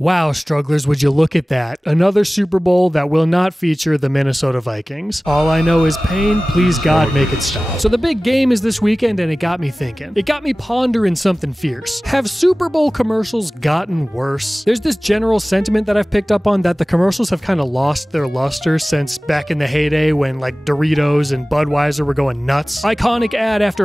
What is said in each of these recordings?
Wow, strugglers, would you look at that? Another Super Bowl that will not feature the Minnesota Vikings. All I know is pain. Please, oh, God, make it stop. So, the big game is this weekend, and it got me thinking. It got me pondering something fierce. Have Super Bowl commercials gotten worse? There's this general sentiment that I've picked up on that the commercials have kind of lost their luster since back in the heyday when, like, Doritos and Budweiser were going nuts. Iconic ad after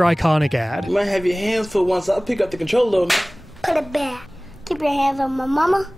iconic ad. You might have your hands full once I'll pick up the controller, man. Put it back. Keep your hands on my mama.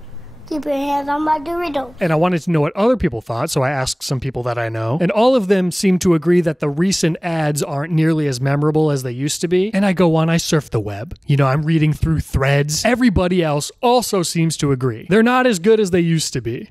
Keep your hands on my Dorito. and I wanted to know what other people thought, so I asked some people that I know, and all of them seem to agree that the recent ads aren't nearly as memorable as they used to be. And I go on, I surf the web. You know, I'm reading through threads. Everybody else also seems to agree. They're not as good as they used to be.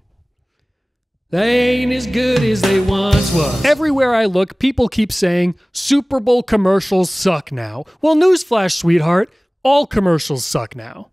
They ain't as good as they once was. Everywhere I look, people keep saying Super Bowl commercials suck now. Well, newsflash, sweetheart, all commercials suck now.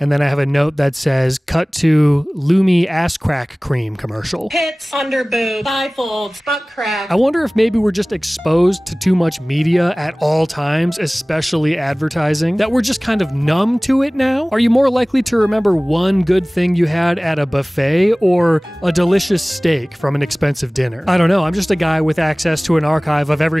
And then I have a note that says cut to Lumi ass crack cream commercial. Hits, under boob, bifolds, butt crack. I wonder if maybe we're just exposed to too much media at all times, especially advertising, that we're just kind of numb to it now? Are you more likely to remember one good thing you had at a buffet or a delicious steak from an expensive dinner? I don't know. I'm just a guy with access to an archive of every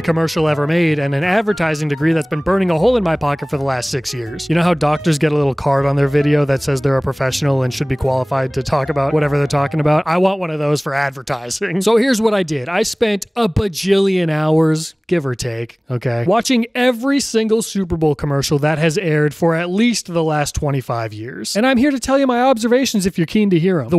commercial ever made and an advertising degree that's been burning a hole in my pocket for the last six years. You know how doctors get a little card on their video that says they're a professional and should be qualified to talk about whatever they're talking about? I want one of those for advertising. So here's what I did I spent a bajillion hours, give or take, okay, watching every single Super Bowl commercial that has aired for at least the last 25 years. And I'm here to tell you my observations if you're keen to hear them. The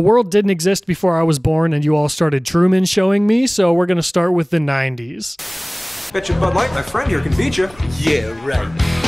world didn't exist before I was born, and you all started Truman showing me, so we're gonna start with the 90s. Bet you Bud Light, my friend here, can beat you. Yeah, right.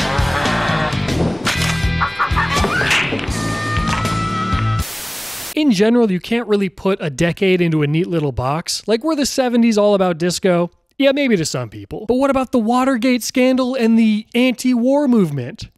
In general, you can't really put a decade into a neat little box. Like, were the 70s all about disco? Yeah, maybe to some people. But what about the Watergate scandal and the anti war movement?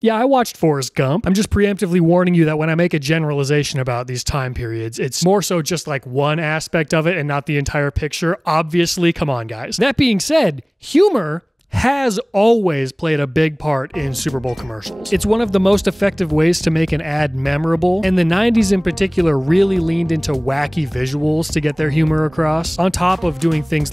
Yeah, I watched Forrest Gump. I'm just preemptively warning you that when I make a generalization about these time periods, it's more so just like one aspect of it and not the entire picture. Obviously, come on, guys. That being said, humor has always played a big part in Super Bowl commercials. It's one of the most effective ways to make an ad memorable, and the 90s in particular really leaned into wacky visuals to get their humor across, on top of doing things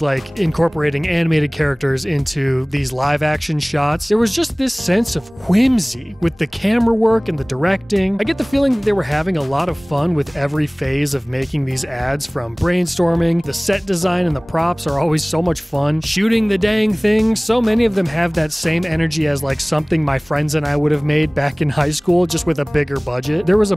like incorporating animated characters into these live action shots. There was just this sense of whimsy with the camera work and the directing. I get the feeling that they were having a lot of fun with every phase of making these ads from brainstorming, the set design and the props are always so much fun, shooting the dang thing, so many many of them have that same energy as like something my friends and I would have made back in high school, just with a bigger budget. There was a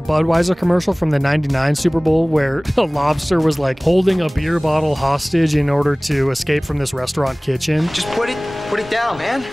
Budweiser commercial from the 99 Super Bowl where a lobster was like holding a beer bottle hostage in order to escape from this restaurant kitchen. Just put it, put it down, man.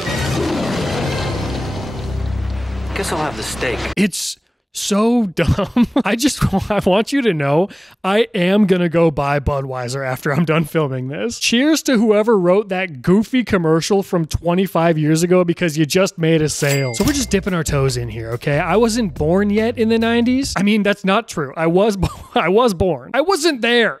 Guess I'll have the steak. It's so dumb. I just I want you to know I am going to go buy Budweiser after I'm done filming this. Cheers to whoever wrote that goofy commercial from 25 years ago because you just made a sale. So we're just dipping our toes in here, okay? I wasn't born yet in the 90s. I mean, that's not true. I was I was born. I wasn't there.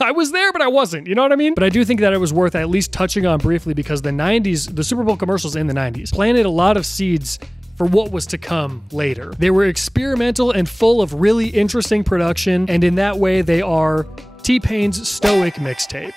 I was there, but I wasn't. You know what I mean? But I do think that it was worth at least touching on briefly because the 90s, the Super Bowl commercials in the 90s, planted a lot of seeds for what was to come later. They were experimental and full of really interesting production, and in that way, they are T Pain's Stoic mixtape.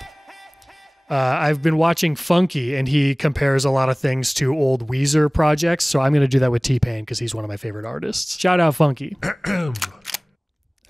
Uh, I've been watching Funky, and he compares a lot of things to old Weezer projects, so I'm going to do that with T Pain because he's one of my favorite artists. Shout out Funky. oh,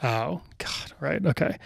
God, right, okay.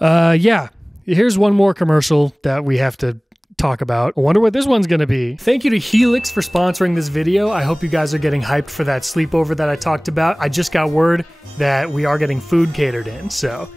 Uh, yeah, here's one more commercial that we have to talk about. I wonder what this one's gonna be. Thank you to Helix for sponsoring this video. I hope you guys are getting hyped for that sleepover that I talked about. I just got word that we are getting food catered in, so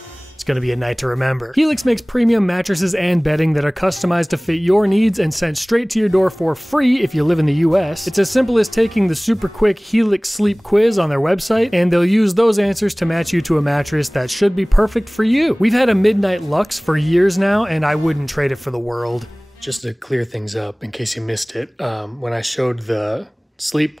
it's going to be a night to remember. Helix makes premium mattresses and bedding that are customized to fit your needs and sent straight to your door for free if you live in the US. It's as simple as taking the super quick Helix sleep quiz on their website, and they'll use those answers to match you to a mattress that should be perfect for you. We've had a Midnight Lux for years now, and I wouldn't trade it for the world. Just to clear things up, in case you missed it, um, when I showed the sleep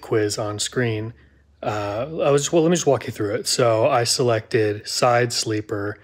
quiz on screen, uh, I was well. Let me just walk you through it. So I selected side sleeper,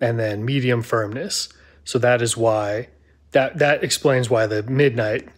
and then medium firmness. So that is why that that explains why the midnight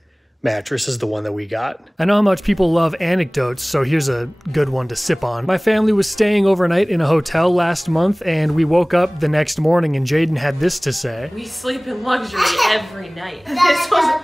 mattress is the one that we got. I know how much people love anecdotes, so here's a good one to sip on. My family was staying overnight in a hotel last month, and we woke up the next morning, and Jaden had this to say. We sleep in luxury every night. This was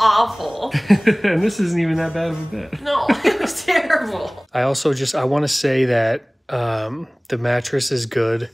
awful. and this isn't even that bad of a bed. No, it was terrible. I also just I want to say that um, the mattress is good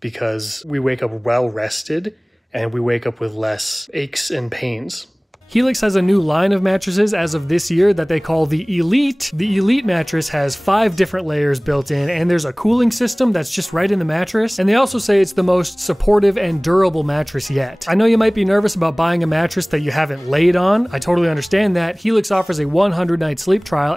because we wake up well rested and we wake up with less aches and pains. Helix has a new line of mattresses as of this year that they call the Elite. The Elite mattress has five different layers built in, and there's a cooling system that's just right in the mattress. And they also say it's the most supportive and durable mattress yet. I know you might be nervous about buying a mattress that you haven't laid on. I totally understand that. Helix offers a 100 night sleep trial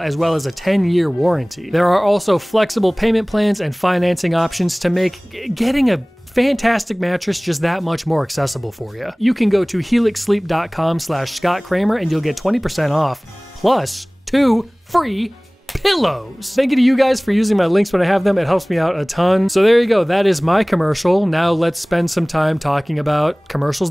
as well as a 10 year warranty. There are also flexible payment plans and financing options to make getting a fantastic mattress just that much more accessible for you. You can go to helixsleep.com slash Scott Cramer and you'll get 20% off plus two free pillows. Thank you to you guys for using my links when I have them. It helps me out a ton. So there you go. That is my commercial. Now let's spend some time talking about commercials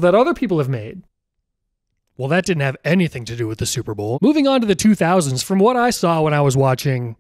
that other people have made. Well, that didn't have anything to do with the Super Bowl. Moving on to the 2000s, from what I saw when I was watching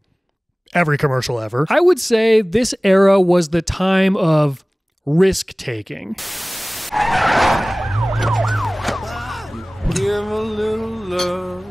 every commercial ever, I would say this era was the time of risk taking. Give a little love,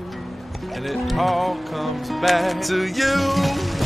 and it all comes back to you.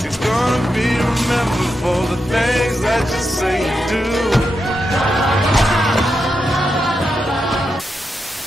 You're gonna be remembered for the things that you say do.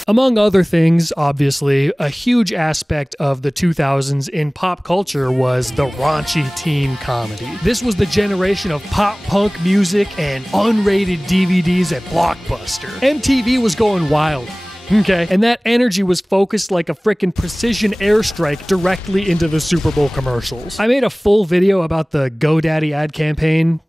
Among other things, obviously, a huge aspect of the 2000s in pop culture was the raunchy teen comedy. This was the generation of pop punk music and unrated DVDs at Blockbuster. MTV was going wild. Okay. And that energy was focused like a frickin' precision airstrike directly into the Super Bowl commercials. I made a full video about the GoDaddy ad campaign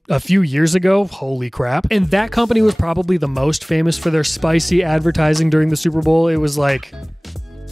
a few years ago. Holy crap. And that company was probably the most famous for their spicy advertising during the Super Bowl. It was like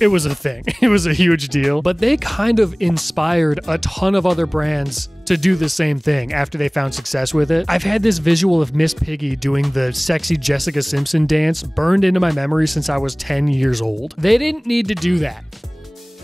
it was a thing. It was a huge deal. But they kind of inspired a ton of other brands to do the same thing after they found success with it. I've had this visual of Miss Piggy doing the sexy Jessica Simpson dance burned into my memory since I was 10 years old. They didn't need to do that.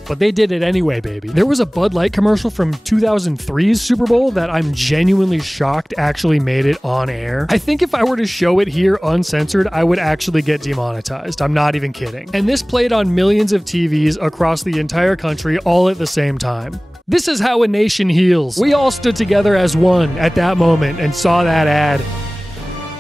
But they did it anyway, baby. There was a Bud Light commercial from 2003's Super Bowl that I'm genuinely shocked actually made it on air. I think if I were to show it here uncensored, I would actually get demonetized. I'm not even kidding. And this played on millions of TVs across the entire country all at the same time. This is how a nation heals. We all stood together as one at that moment and saw that ad.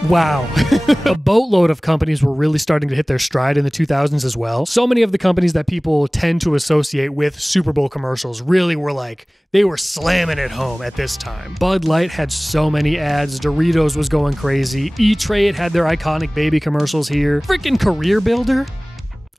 Wow. a boatload of companies were really starting to hit their stride in the 2000s as well. So many of the companies that people tend to associate with Super Bowl commercials really were like, they were slamming it home at this time. Bud Light had so many ads, Doritos was going crazy, E Trade had their iconic baby commercials here. Freaking Career Builder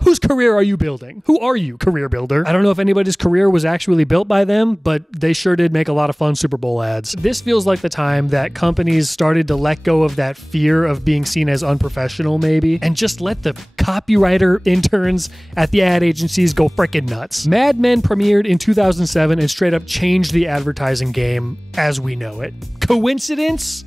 Whose career are you building? Who are you, career builder? I don't know if anybody's career was actually built by them, but they sure did make a lot of fun Super Bowl ads. This feels like the time that companies started to let go of that fear of being seen as unprofessional, maybe, and just let the copywriter interns at the ad agencies go frickin' nuts. Mad Men premiered in 2007 and straight up changed the advertising game as we know it. Coincidence?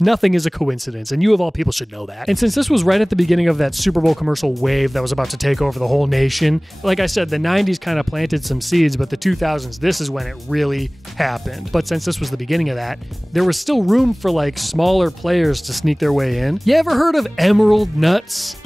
Nothing is a coincidence, and you of all people should know that. And since this was right at the beginning of that Super Bowl commercial wave that was about to take over the whole nation, like I said, the 90s kind of planted some seeds, but the 2000s, this is when it really happened. But since this was the beginning of that, there was still room for like smaller players to sneak their way in. You ever heard of Emerald Nuts?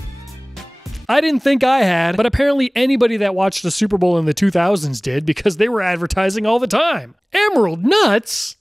I didn't think I had, but apparently anybody that watched the Super Bowl in the 2000s did because they were advertising all the time. Emerald Nuts?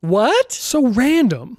What? So random.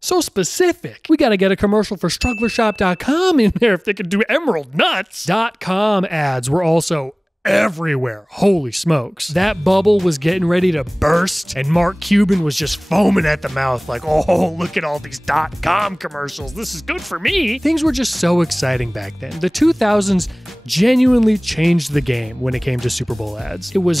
So specific. We got to get a commercial for strugglrshop.com in there if they could do emerald nuts. .com ads were also everywhere. Holy smokes. That bubble was getting ready to burst and Mark Cuban was just foaming at the mouth like, "Oh, look at all these dot .com commercials. This is good for me." Things were just so exciting back then. The 2000s genuinely changed the game when it came to Super Bowl ads. It was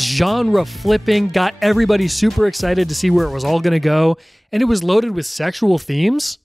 genre flipping, got everybody super excited to see where it was all going to go, and it was loaded with sexual themes.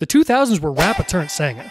The 2000s were Rappa Ternt Sanga.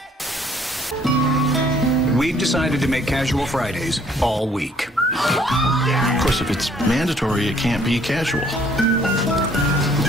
We've decided to make casual Fridays all week. Of course, if it's mandatory, it can't be casual.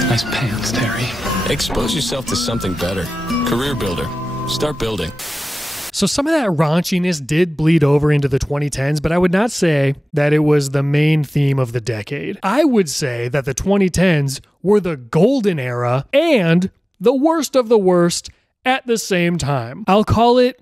Nice pants, Terry. Expose yourself to something better. Career Builder. Start building. So some of that raunchiness did bleed over into the 2010s, but I would not say that it was the main theme of the decade. I would say that the 2010s were the golden era and the worst of the worst at the same time. I'll call it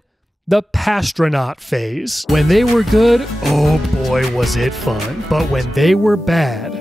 the Pastronaut phase. When they were good, oh boy, was it fun. But when they were bad,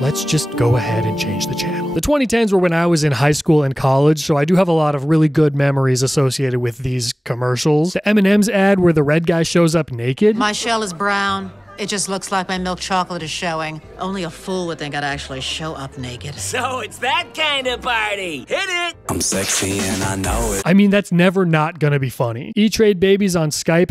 let's just go ahead and change the channel. The 2010s were when I was in high school and college, so I do have a lot of really good memories associated with these commercials. The M&M's ad where the red guy shows up naked. My shell is brown. It just looks like my milk chocolate is showing. Only a fool would think I'd actually show up naked. So it's that kind of party. Hit it. I'm sexy and I know it. I mean, that's never not gonna be funny. E Trade Babies on Skype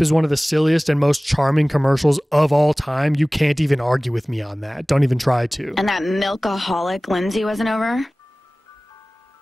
is one of the silliest and most charming commercials of all time. You can't even argue with me on that. Don't even try to. And that milkaholic Lindsay wasn't over?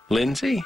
Lindsay?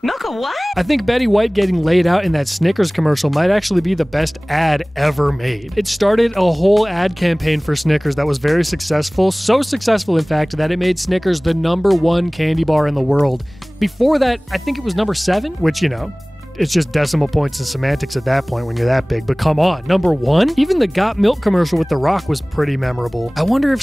Milka what? I think Betty White getting laid out in that Snickers commercial might actually be the best ad ever made. It started a whole ad campaign for Snickers that was very successful, so successful, in fact, that it made Snickers the number one candy bar in the world. Before that, I think it was number seven, which, you know, it's just decimal points and semantics at that point when you're that big. But come on, number one? Even the Got Milk commercial with The Rock was pretty memorable. I wonder if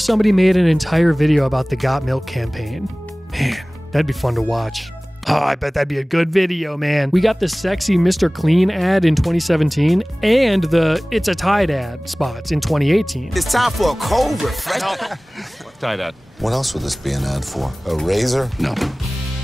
somebody made an entire video about the Got Milk campaign. Man, that'd be fun to watch. Oh, I bet that'd be a good video, man. We got the sexy Mr. Clean ad in 2017 and the It's a Tide ad spots in 2018. It's time for a cold refresh. Tide ad. What else would this be an ad for? A razor? No.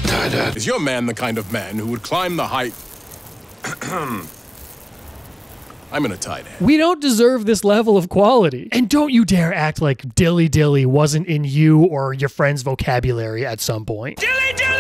Tide ad. Is your man the kind of man who would climb the height? I'm in a tight end. We don't deserve this level of quality. And don't you dare act like dilly dilly wasn't in you or your friend's vocabulary at some point. Dilly dilly!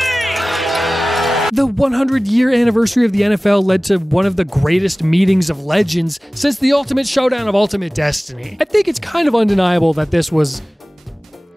The 100 year anniversary of the NFL led to one of the greatest meetings of legends since the Ultimate Showdown of Ultimate Destiny. I think it's kind of undeniable that this was.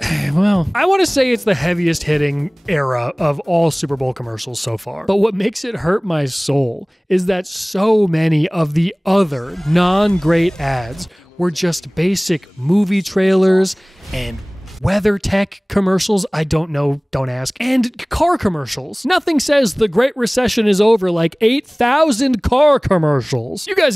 Well, I want to say it's the heaviest hitting era of all Super Bowl commercials so far. But what makes it hurt my soul is that so many of the other non great ads were just basic movie trailers and WeatherTech commercials, I don't know, don't ask, and car commercials. Nothing says the Great Recession is over like 8,000 car commercials. You guys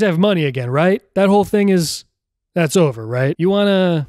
have money again, right? That whole thing is that's over, right? You want to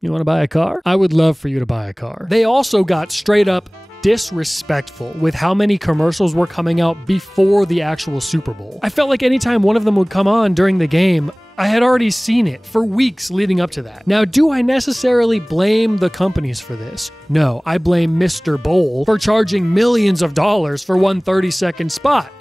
you want to buy a car? I would love for you to buy a car. They also got straight up disrespectful with how many commercials were coming out before the actual Super Bowl. I felt like anytime one of them would come on during the game, I had already seen it for weeks leading up to that. Now, do I necessarily blame the companies for this? No, I blame Mr. Bowl for charging millions of dollars for one 30 second spot.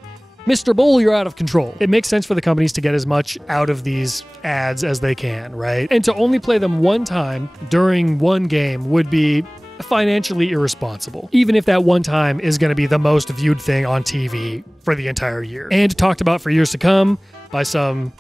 Mr. Bowl, you're out of control. It makes sense for the companies to get as much out of these ads as they can, right? And to only play them one time during one game would be financially irresponsible, even if that one time is going to be the most viewed thing on TV for the entire year and talked about for years to come by some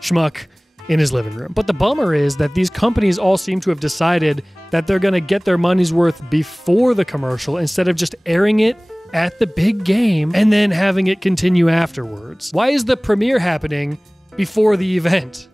schmuck in his living room. But the bummer is that these companies all seem to have decided that they're going to get their money's worth before the commercial instead of just airing it at the big game and then having it continue afterwards. Why is the premiere happening before the event?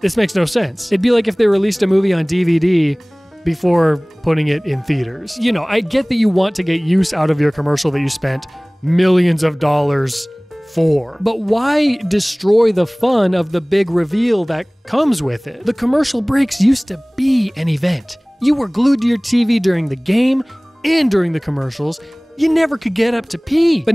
This makes no sense. It'd be like if they released a movie on DVD before putting it in theaters. You know, I get that you want to get use out of your commercial that you spent millions of dollars for. But why destroy the fun of the big reveal that comes with it? The commercial breaks used to be an event. You were glued to your TV during the game and during the commercials. You never could get up to pee. But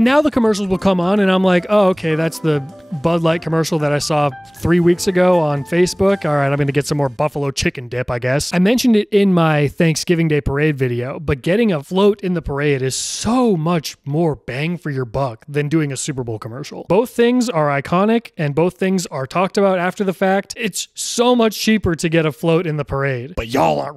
now the commercials will come on, and I'm like, oh, okay, that's the Bud Light commercial that I saw three weeks ago on Facebook. All right, I'm to get some more buffalo chicken dip, I guess. I mentioned it in my Thanksgiving Day parade video, but getting a float in the parade is so much more bang for your buck than doing a Super Bowl commercial. Both things are iconic, and both things are talked about after the fact. It's so much cheaper to get a float in the parade, but y'all aren't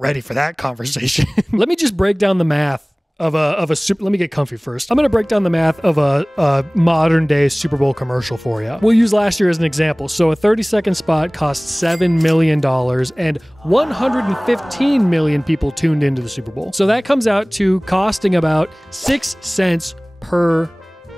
ready for that conversation. Let me just break down the math of a of a super. Let me get comfy first. I'm gonna break down the math of a, a modern day Super Bowl commercial for you. We'll use last year as an example. So a 30 second spot cost seven million dollars, and 115 million people tuned into the Super Bowl. So that comes out to costing about six cents per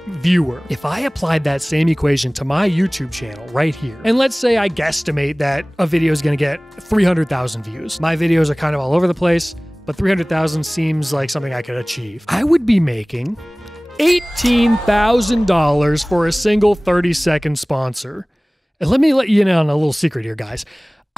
viewer. If I applied that same equation to my YouTube channel right here, and let's say I guesstimate that a video is going to get 300,000 views. My videos are kind of all over the place but 300,000 seems like something I could achieve. I would be making $18,000 for a single 30 second sponsor. And let me let you in on a little secret here, guys.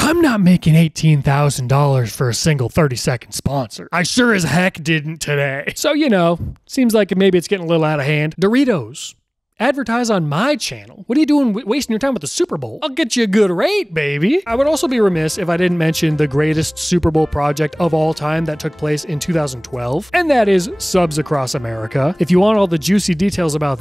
I'm not making $18,000 for a single 30 second sponsor. I sure as heck didn't today. So, you know, seems like maybe it's getting a little out of hand. Doritos. Advertise on my channel. What are you doing wasting your time with the Super Bowl? I'll get you a good rate, baby. I would also be remiss if I didn't mention the greatest Super Bowl project of all time that took place in 2012, and that is Subs Across America. If you want all the juicy details about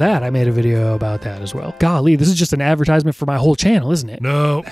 that, I made a video about that as well. Golly, this is just an advertisement for my whole channel, isn't it? No.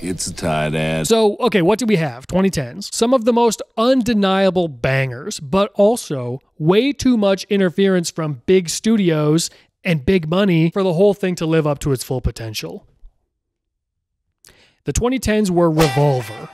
It's a Tide ad. So, okay, what do we have? 2010s. Some of the most undeniable bangers, but also way too much interference from big studios and big money for the whole thing to live up to its full potential. The 2010s were Revolver.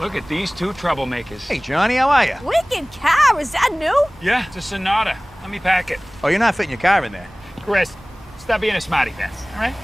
Look at these two troublemakers. Hey, Johnny, how are you? Wicked car, is that new? Yeah, it's a Sonata. Let me pack it. Oh, you're not fitting your car in there. Chris, stop being a smarty pants, all right?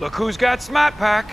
Look who's got Smart Pack.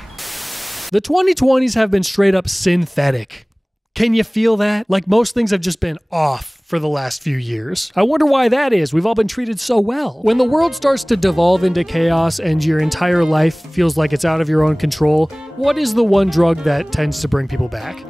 The 2020s have been straight up synthetic. Can you feel that? Like most things have just been off for the last few years. I wonder why that is. We've all been treated so well. When the world starts to devolve into chaos and your entire life feels like it's out of your own control, what is the one drug that tends to bring people back?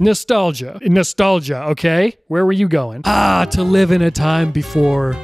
Nostalgia. Nostalgia, okay? Where were you going? Ah, to live in a time before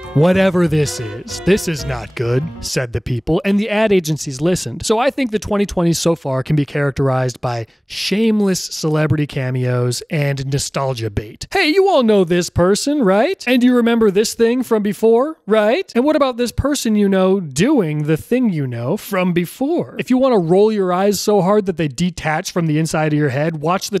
Whatever this is, this is not good, said the people, and the ad agencies listened. So I think the 2020s so far can be characterized by shameless celebrity cameos and nostalgia bait. Hey, you all know this person, right? And you remember this thing from before, right? And what about this person you know doing the thing you know from before? If you want to roll your eyes so hard that they detach from the inside of your head, watch the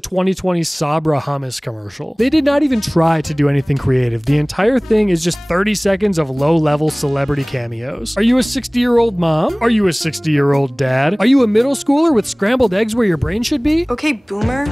2020 Sabra hummus commercial. They did not even try to do anything creative. The entire thing is just 30 seconds of low level celebrity cameos. Are you a 60 year old mom? Are you a 60 year old dad? Are you a middle schooler with scrambled eggs where your brain should be? Okay, boomer.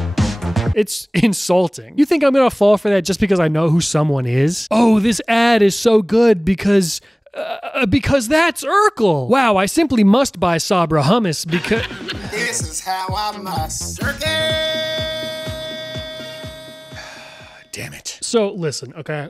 It's insulting. You think I'm gonna fall for that just because I know who someone is? Oh, this ad is so good because. Uh, because that's Urkel. Wow, I simply must buy Sabra hummus because. this is how I must. Damn it. So, listen, okay?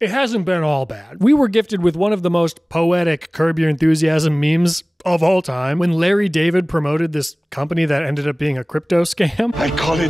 It hasn't been all bad. We were gifted with one of the most poetic Curb Your Enthusiasm memes of all time when Larry David promoted this company that ended up being a crypto scam. I call it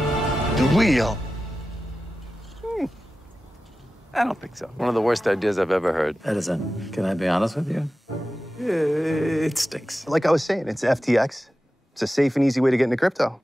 the wheel. Hmm. I don't think so. One of the worst ideas I've ever heard. Edison, can I be honest with you? It stinks. Like I was saying, it's FTX. It's a safe and easy way to get into crypto.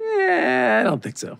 Yeah, I don't think so.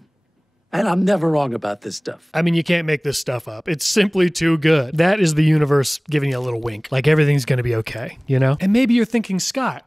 And I'm never wrong about this stuff. I mean, you can't make this stuff up. It's simply too good. That is the universe giving you a little wink, like everything's going to be okay, you know? And maybe you're thinking, Scott,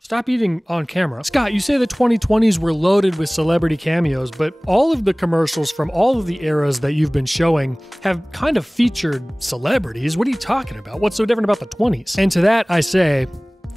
stop eating on camera. Scott, you say the 2020s were loaded with celebrity cameos, but all of the commercials from all of the eras that you've been showing have kind of featured celebrities. What are you talking about? What's so different about the 20s? And to that, I say,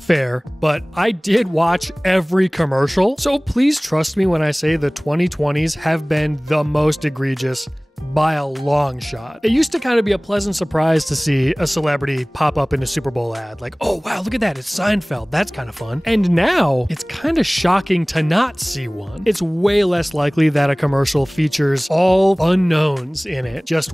fair, but I did watch every commercial. So please trust me when I say the 2020s have been the most egregious by a long shot. It used to kind of be a pleasant surprise to see a celebrity pop up in a Super Bowl ad. Like, oh wow, look at that, it's Seinfeld. That's kind of fun. And now it's kind of shocking to not see one. It's way less likely that a commercial features all unknowns in it, just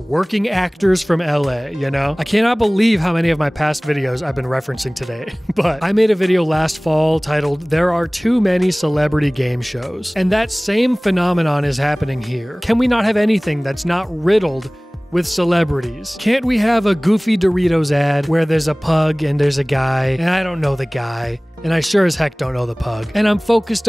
working actors from LA, you know? I cannot believe how many of my past videos I've been referencing today, but I made a video last fall titled, There Are Too Many Celebrity Game Shows. And that same phenomenon is happening here. Can we not have anything that's not riddled with celebrities. Can't we have a goofy Doritos ad where there's a pug and there's a guy, and I don't know the guy, and I sure as heck don't know the pug. And I'm focused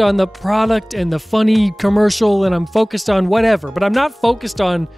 on the product and the funny commercial, and I'm focused on whatever, but I'm not focused on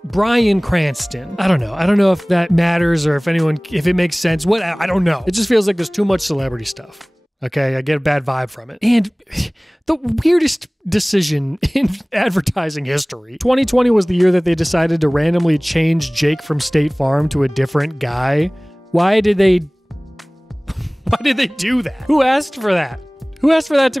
Bryan Cranston. I don't know. I don't know if that matters or if anyone, if it makes sense. What I don't know. It just feels like there's too much celebrity stuff. Okay, I get a bad vibe from it. And the weirdest decision in advertising history 2020 was the year that they decided to randomly change Jake from State Farm to a different guy. Why did they. Why did they do that? Who asked for that? Who asked for that to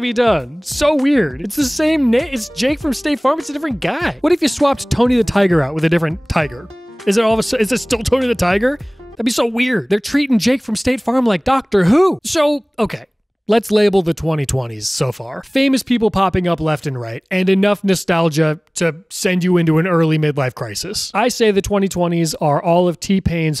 be done? So weird. It's the same name. It's Jake from State Farm. It's a different guy. What if you swapped Tony the Tiger out with a different tiger? Is it all of a is it still Tony the Tiger? That'd be so weird. They're treating Jake from State Farm like Doctor Who. So, okay. Let's label the 2020s so far. Famous people popping up left and right, and enough nostalgia to send you into an early midlife crisis. I say the 2020s are all of T Pain's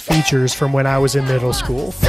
features from when I was in middle school. Shorty,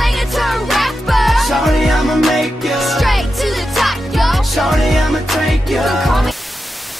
I'ma. Straight to the top, yo. Shorty, I'ma take you.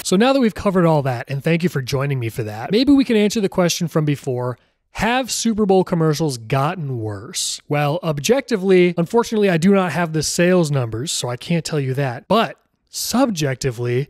So now that we've covered all that, and thank you for joining me for that, maybe we can answer the question from before have Super Bowl commercials gotten worse? Well, objectively, unfortunately, I do not have the sales numbers, so I can't tell you that. But subjectively,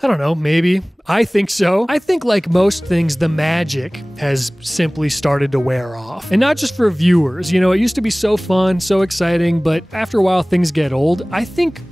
I don't know, maybe. I think so. I think, like most things, the magic has simply started to wear off. And not just for viewers. You know, it used to be so fun, so exciting, but after a while, things get old. I think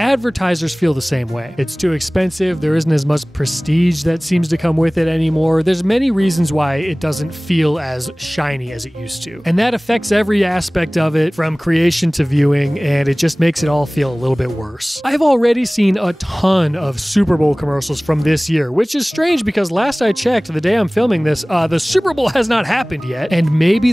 Advertisers feel the same way. It's too expensive, there isn't as much prestige that seems to come with it anymore. There's many reasons why it doesn't feel as shiny as it used to. And that affects every aspect of it from creation to viewing, and it just makes it all feel a little bit worse. I've already seen a ton of Super Bowl commercials from this year, which is strange because last I checked, the day I'm filming this, uh, the Super Bowl has not happened yet. And maybe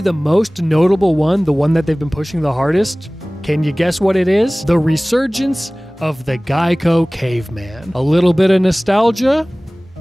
the most notable one, the one that they've been pushing the hardest, can you guess what it is? The resurgence of the Geico caveman. A little bit of nostalgia?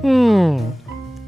Hmm.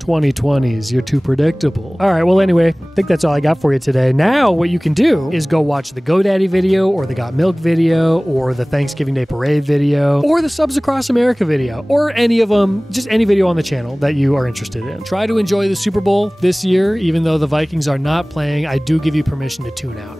2020s, you're too predictable. All right, well, anyway, I think that's all I got for you today. Now, what you can do is go watch the GoDaddy video, or the Got Milk video, or the Thanksgiving Day Parade video, or the Subs Across America video, or any of them, just any video on the channel that you are interested in. Try to enjoy the Super Bowl this year, even though the Vikings are not playing. I do give you permission to tune out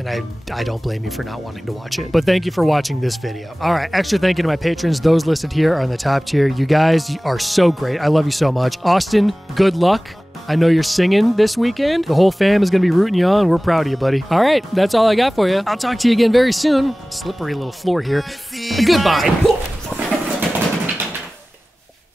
and I, I don't blame you for not wanting to watch it. But thank you for watching this video. All right, extra thank you to my patrons. Those listed here are in the top tier. You guys are so great. I love you so much. Austin, good luck. I know you're singing this weekend. The whole fam is going to be rooting you on. We're proud of you, buddy. All right, that's all I got for you. I'll talk to you again very soon. Slippery little floor here. Goodbye.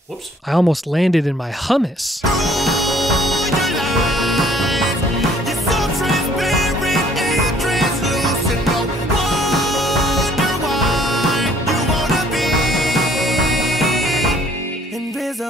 Whoops. I almost landed in my hummus.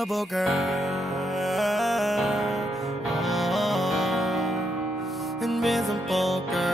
Invisible girl. Oh, invisible girl.